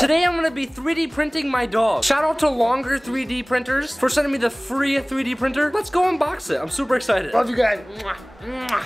Today I'm gonna be 3D printing my dog. Shout out to Longer 3D Printers for sending me the free 3D printer. Let's go unbox it. I'm super excited. Love you guys.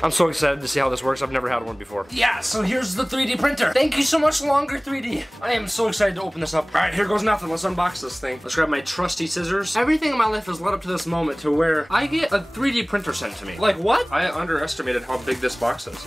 I'm so excited to see how this works. I've never had one before. Yeah, so here's the 3D printer. Thank you so much, Longer 3D. I am so excited to open this up. All right, here goes nothing. Let's unbox this thing. Let's grab my trusty scissors. Everything in my life has led up to this moment to where I get a 3D printer sent to me. Like what? I underestimated how big this box is.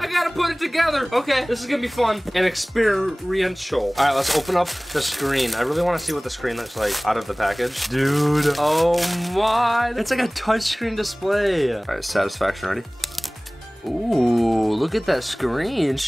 I gotta put it together. Okay, this is gonna be fun and experiential. All right, let's open up the screen. I really wanna see what the screen looks like out of the package. Dude, oh my. It's like a touchscreen display. All right, satisfaction ready? Ooh, look at that screen.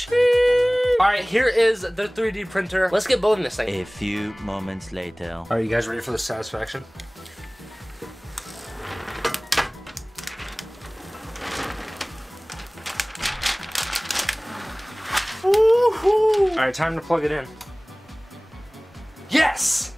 All right, here is the 3D printer. Let's get building this thing. A few moments later. Are you guys ready for the satisfaction? All right, time to plug it in. Yes!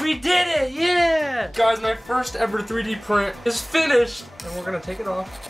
We did it, yeah! Guys, my first ever 3D print is finished. And we're gonna take it off.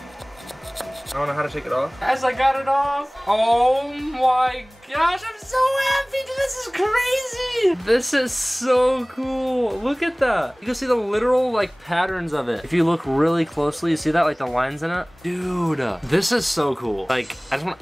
I don't know how to take it off. As I got it off. Oh my gosh, I'm so happy. This is crazy. This is so cool. Look at that. You can see the literal like patterns of it. If you look really closely, you see that like the lines in it? Dude, this is so cool. Like, I just want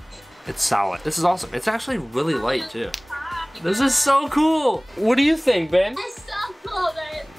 it's solid. This is awesome. It's actually really light too. This is so cool. What do you think, Ben? It's so cool.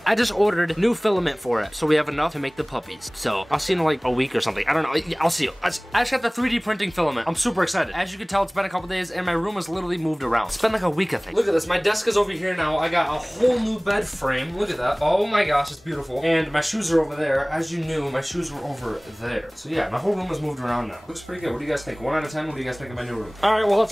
I just ordered new filament for it, so we have enough to make the puppies. So I'll see in like a week or something. I don't know. I'll see you. I just, got the 3D printing filament. I'm super excited. As you can tell, it's been a couple days, and my room has literally moved around. It's been like a week, I think. Look at this. My desk is over here now. I got a whole new bed frame. Look at that. Oh my gosh, it's beautiful. And my shoes are over there. As you knew, my shoes were over there. So yeah, my whole room has moved around now. Looks pretty good. What do you guys think? One out of ten. What do you guys think of my new room? All right, well let's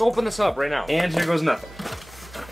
open this up right now. And here goes nothing.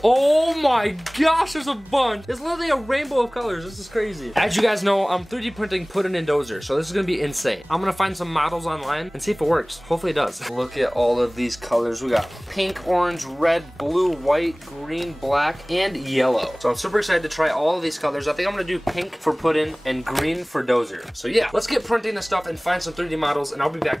Oh my gosh, there's a bunch. It's literally a rainbow of colors. This is crazy. As you guys know, I'm 3D printing Puddin and dozer, so this is gonna be insane. I'm gonna find some models online and see if it works. Hopefully it does. Look at all of these colors. We got pink, orange, red, blue, white, green, black, and yellow. So I'm super excited to try all of these colors. I think I'm gonna do pink for Puddin and green for dozer. So yeah, let's get printing this stuff and find some 3D models, and I'll be back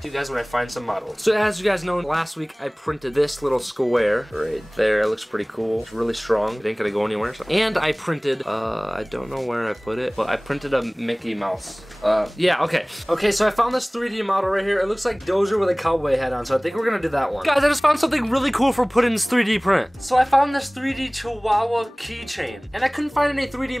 to you guys when I find some models. So as you guys know, last week I printed this little square right there. It looks pretty cool. Really strong. It ain't gonna go anywhere. So. And I printed, uh, I don't know where I put it, but I printed a Mickey Mouse. Uh, yeah, okay. Okay, so I found this 3D model right here. It looks like Dozer with a cowboy hat on, so I think we're gonna do that one. Guys, I just found something really cool for Puddin's 3D print. So I found this 3D Chihuahua keychain, and I couldn't find any 3D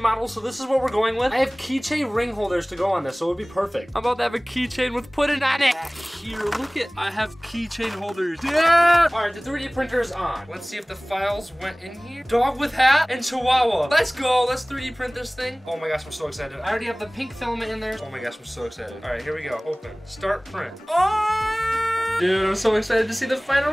models, so this is what we're going with. I have keychain ring holders to go on this, so it would be perfect. I'm about to have a keychain with Puddin on it. Here, look at, I have keychain holders. Yeah! All right, the 3D printer is on. Let's see if the files went in here. Dog with hat and chihuahua. Let's go. Let's 3D print this thing. Oh my gosh, I'm so excited. I already have the pink filament in there. Oh my gosh, I'm so excited. All right, here we go. Open. Start print. Oh! Dude, I'm so excited to see the final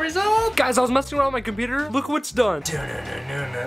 result. Guys, I was messing around with my computer. Look what's done.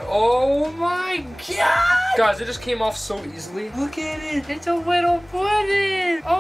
Oh my god. Guys, it just came off so easily. Look at it. It's a little Puddin. Oh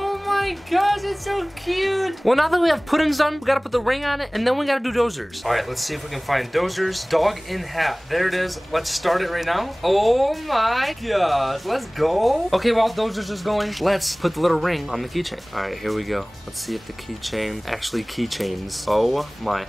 my gosh, it's so cute. Well, now that we have Puddin's done, we gotta put the ring on it, and then we gotta do dozers. All right, let's see if we can find dozers. Dog in hat. There it is. Let's start it right now. Oh my gosh. Let's go. Okay, while dozers is going, let's put the little ring on the keychain. All right, here we go. Let's see if the keychain actually keychains. Oh my.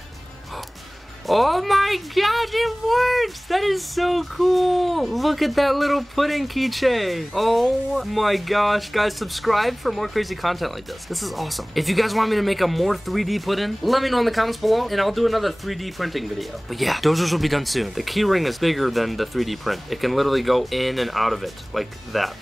Oh my gosh, it works! That is so cool! Look at that little Puddin keychain. Oh my gosh, guys, subscribe for more crazy content like this. This is awesome. If you guys want me to make a more 3D Puddin, let me know in the comments below and I'll do another 3D printing video. But yeah, dozers will be done soon. The key ring is bigger than the 3D print. It can literally go in and out of it like that.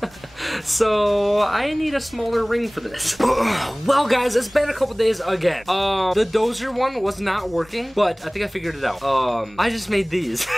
so I need a smaller ring for this. well guys, it's been a couple days again. Um, the dozer one was not working, but I think I figured it out. Um, I just made these.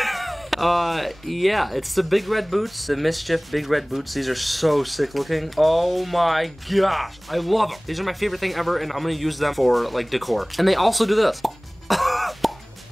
Uh, yeah, it's the big red boots, the MSCHF big red boots. These are so sick looking. Oh my gosh, I love them. These are my favorite thing ever, and I'm gonna use them for like decor. And they also do this.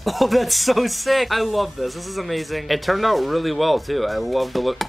Oh, that's so sick. I love this. This is amazing. It turned out really well, too. I love the look.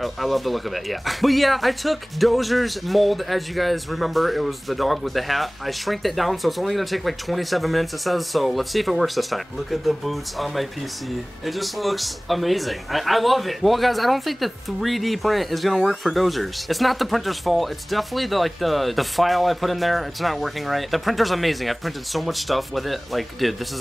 I, I love the look of it, yeah. But yeah, I took Dozer's mold, as you guys remember, it was the dog with the hat. I shrinked it down, so it's only gonna take like 27 minutes, it says, so let's see if it works this time. Look at the boots on my PC. It just looks amazing. I, I love it. Well, guys, I don't think the 3D print is gonna work for Dozers. It's not the printer's fault. It's definitely the like the, the file I put in there. It's not working right. The printer's amazing. I've printed so much stuff with it. Like, dude, this is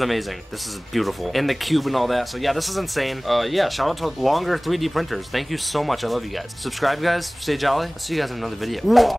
amazing. This is beautiful. And the cube and all that. So yeah, this is insane. Uh, yeah, shout out to longer 3D printers. Thank you so much. I love you guys. Subscribe, guys. Stay jolly. I'll see you guys in another video.